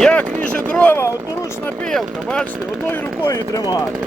Як ріже дрова, одноручна пилка, бачите, одною рукою тримати.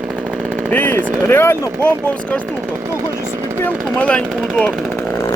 Дивіться, реально бомбовська штука. Хто хоче собі пилку маленьку удобну.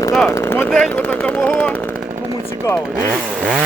Так, модель отакого, кому цікаво. Дивіться.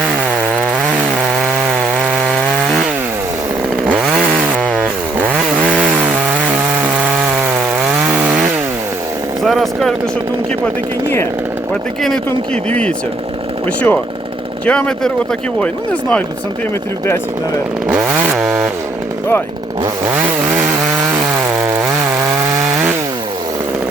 Зараз кажете, що тонкі патики. Ні, патики не тонкі, дивіться. Ось. Діаметр отакий. ой. Ну не знаю, сантиметрів 10, мабуть. Ай.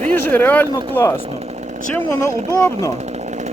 Ріже реально класно. Чим воно удобно,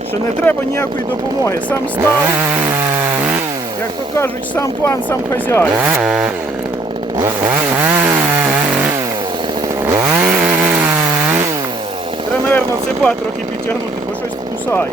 що не треба ніякої допомоги. Сам став, як то кажуть, сам пан, сам хазяїн. Треба, трохи підтягнути, бо щось кусає.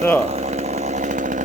Так.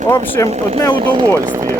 Общем, одне удовольствие.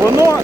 Воно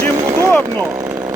чим удобно,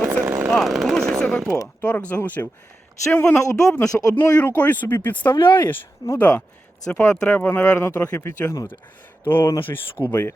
оце, а, глушиться тако, торок заглушив. Чим вона удобна, що одною рукою собі підставляєш, ну да, цепа треба, напевно, трохи підтягнути, того воно щось скубає.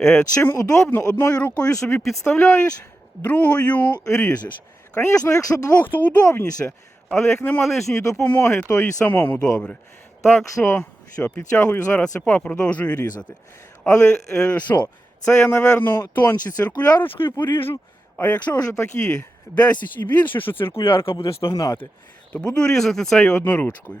Е, чим удобно, одною рукою собі підставляєш, другою ріжеш. Звісно, якщо двох, то удобніше, але як нема лишньої допомоги, то і самому добре. Так що, все, підтягую зараз цепа, продовжую різати. Але е, що, це я, напевно, тонче циркулярочкою поріжу. А якщо вже такі 10 і більше, що циркулярка буде стогнати, то буду різати і одноручкою.